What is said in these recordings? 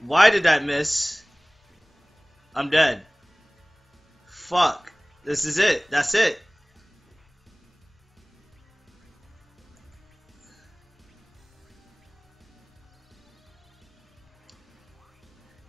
Why did that miss? I'm dead. Fuck. This is it. That's it.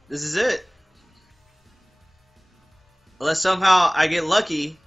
This is it. Unless somehow I get lucky.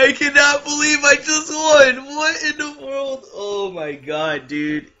I cannot believe I just won. What in the world? Oh my god, dude.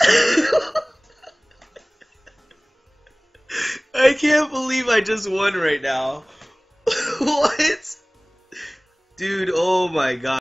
I can't believe I just won right now. what? Dude, oh my god.